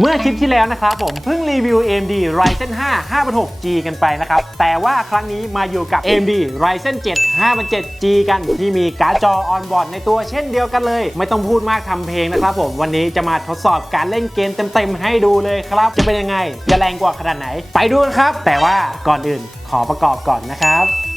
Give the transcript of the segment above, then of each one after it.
เมื่อคลิปที่แล้วนะครับผมเพิ่งรีวิว AMD Ryzen 5 5.6G กันไปนะครับ แต่ว่าครั้งนี้มาอยู่กับ AMD Ryzen 7 5.7G กันที่มีการ์ดจอออนบอร์ดในตัวเช่นเดียวกันเลย ไม่ต้องพูดมากทำเพลงนะครับผม วันนี้จะมาทดสอบการเล่นเกมเต็ม ๆ ให้ดูเลยครับ จะเป็นยังไง จะแรงกว่าขนาดไหน ไปดูกันครับ แต่ว่าก่อนอื่นขอประกอบก่อนนะครับ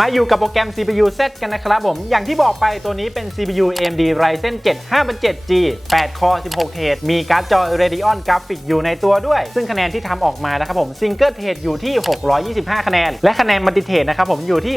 มาอยู่กับโปรแกรม CPU Set กันนะครับผม อย่างที่บอกไปตัวนี้เป็น CPU AMD Ryzen 7 5700G 8 Core 16เทรดมีการ์ดจอ Radeon Graphics อยู่ในตัวด้วย ซึ่งคะแนนที่ทำออกมานะครับผม Single เทรดอยู่ที่ 625 คะแนน และคะแนนมัลติเทรดนะครับผมอยู่ที่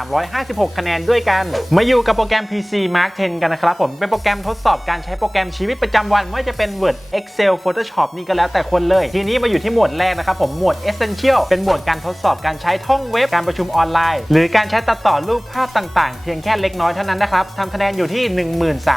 6,356 คะแนนด้วยกัน มาอยู่กับโปรแกรม PC Mark 10 กันนะครับผม เป็นโปรแกรมทดสอบการใช้โปรแกรมชีวิตประจำวันไม่ว่าจะเป็น Word Excel Photoshop นี่ก็แล้วแต่คนเลย ทีนี้มาอยู่ที่หมวดแรกนะครับผม หมวด Essential เป็นหมวดการทดสอบการใช้ท่องเว็บ การประชุมออนไลน์หรือการใช้ตัดต่อรูปภาพต่างๆ เพียงแค่เล็กน้อยเท่านั้นนะครับทำคะแนนอยู่ที่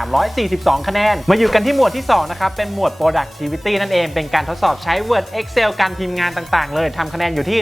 1342 คะแนน มาอยู่กันที่หมวดที่ 2 นะครับ เป็นหมวด productivity นั่นเอง เป็นการทดสอบใช้ Word Excel การพิมงานต่างๆ เลยทำคะแนนอยู่ที่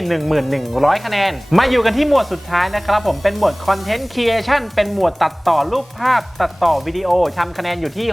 1100 คะแนน มาอยู่กันที่หมวดสุดท้ายนะครับผม เป็นหมวด content creation เป็นหมวดตัดต่อรูปภาพ ตัดต่อวิดีโอทำคะแนนอยู่ที่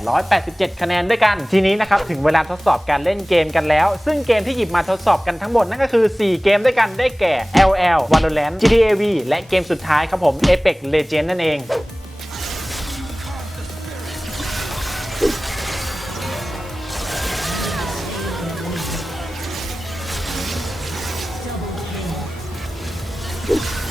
6,887 คะแนนด้วยกัน ทีนี้นะครับถึงเวลาทดสอบการเล่นเกมกันแล้ว ซึ่งเกมที่หยิบมาทดสอบกันทั้งหมดนั่นก็คือ 4 เกมด้วยกันได้แก่ LL Valorant GTA V และเกมสุดท้ายครับผม Apex Legend นั่นเอง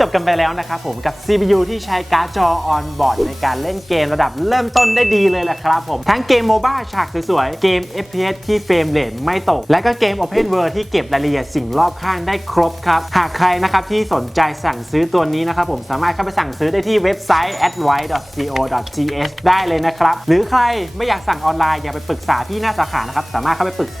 จบกันไปแล้วนะครับผมกับ CPU ที่ใช้การ์ดจอออนบอร์ดในการเล่นเกมระดับเริ่มต้นได้ดีเลยแหละครับผมทั้งเกมโมบ้าฉากสวยๆ เกม FPS ที่เฟรมเรทไม่ตก และก็เกม Open World ที่เก็บรายละเอียดสิ่งรอบข้างได้ครบครับ หากใครนะครับที่สนใจสั่งซื้อตัวนี้นะครับผมสามารถเข้าไปสั่งซื้อได้ที่เว็บไซต์ advice.co.th ได้เลยนะครับ หรือใครไม่อยากสั่งออนไลน์อยากไปปรึกษาพี่หน้าสาขานะครับสามารถเข้าไปปรึกษ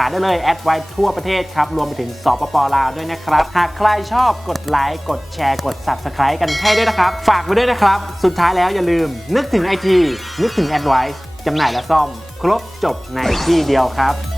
าได้เลย advice ทั่วประเทศครับรวมไปถึงสปปลาวด้วยนะครับหากใครชอบกดไลค์กดแชร์กด subscribe กันให้ด้วยนะครับ ฝากไว้ด้วยนะครับ สุดท้ายแล้วอย่าลืม นึกถึงไอทีนึกถึงแอดไวซ์จำหน่ายและซ่อม ครบจบในที่เดียวครับ